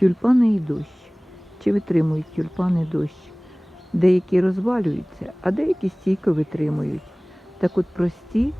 Тюльпани і дощ. Чи витримують тюльпани дощ? Деякі розвалюються, а деякі стійко витримують. Так от прості,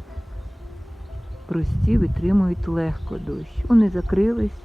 прості витримують легко дощ. Вони закрились.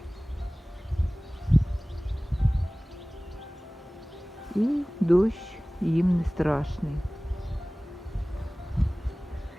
І дощ їм не страшний.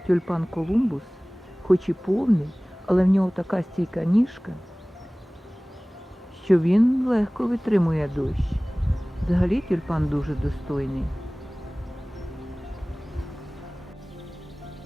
Тюльпан Колумбус, хоч і повний, але в нього така стійка ніжка, що він легко витримує дощ. Взагалі тюльпан дуже достойний.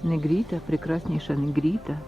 Негріта, прекрасніша негріта.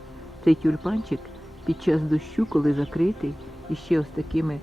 Цей тюльпанчик під час дощу, коли закритий, і ще ось такими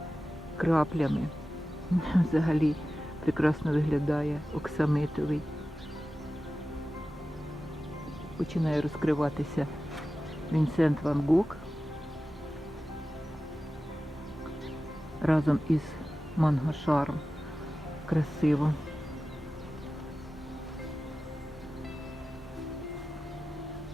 краплями. Взагалі прекрасно виглядає оксамитовий. Починає розкриватися Вінсент Ван Гог разом із Мангашаром. Красиво.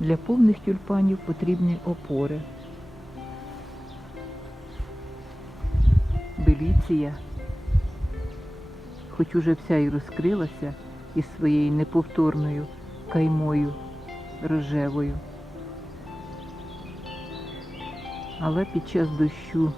Для повних тюльпанів потрібні опори. Беліція, хоч уже вся і розкрилася із своєю неповторною каймою рожевою. Але під час дощу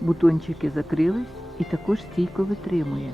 бутончики закрились і також стійко витримує.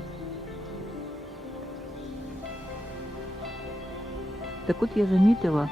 Так от я замітила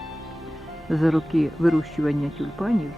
за роки вирощування тюльпанів,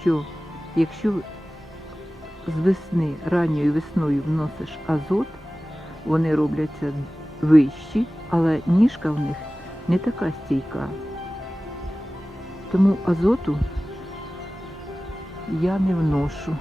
що якщо з весни, ранньою весною вносиш азот, вони робляться вищі, але ніжка в них не така стійка. Тому азоту я не вношу.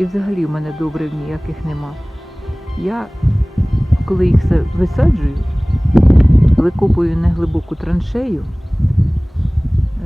І взагалі в мене добрив ніяких нема. Я, коли їх висаджую, викопую неглибоку траншею,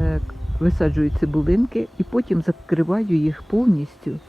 е, висаджую цибулинки і потім закриваю їх повністю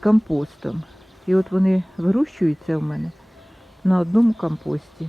компостом. І от вони вирощуються в мене на одному компості.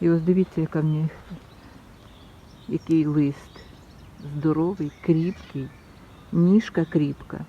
І ось дивіться, яка в них, який лист. Здоровий, кріпкий, ніжка кріпка.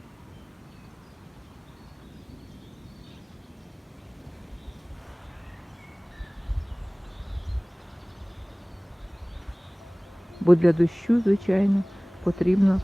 Бо для дощу, звичайно, потрібно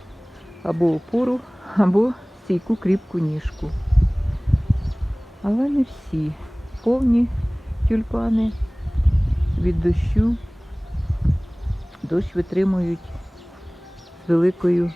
або опору, або стійку кріпку ніжку. Але не всі повні тюльпани від дощу дощ витримують з великою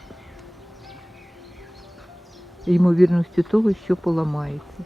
ймовірністю того, що поламається.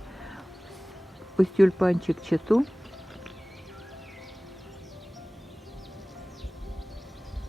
Ось тюльпанчик чато.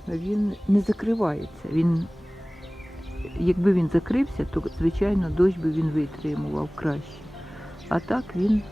Він не закривається. Він, якби він закрився, то звичайно дощ би він витримував краще. А так він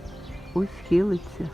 ось хилиться.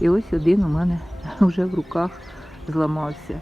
І ось один у мене вже в руках зламався.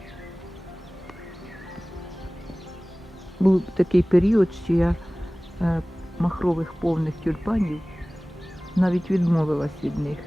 Був такий період, що я махрових повних тюльпанів навіть відмовилась від них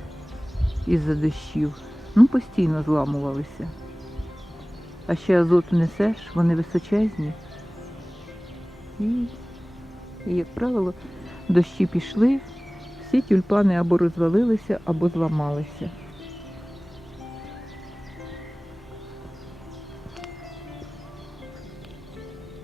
із-за дощів. Ну, постійно зламувалися. А ще азот несеш, вони височезні. І, і, як правило, дощі пішли, всі тюльпани або розвалилися, або зламалися.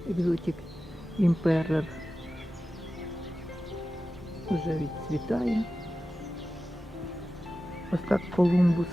Екзотик імперер вже відцвітає. Ось так колумбус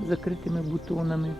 з закритими бутонами.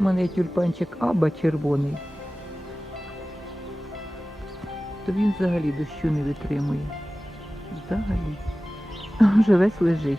У мене є тюльпанчик Аба червоний, то він взагалі дощу не витримує. Взагалі. Вже весь лежить.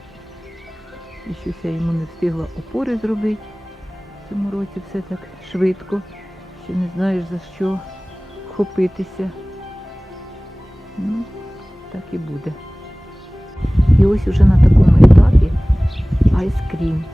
І щось я йому не встигла опори зробити. В цьому році все так швидко, що не знаєш за що хопитися. Ну, так і буде. І ось уже на такому етапі айскрім.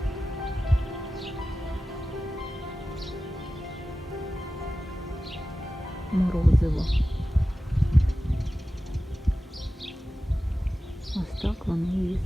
Морозиво. Ось так вони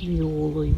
із віолою.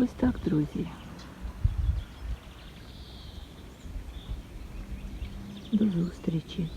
Ось так, друзі. До зустрічі.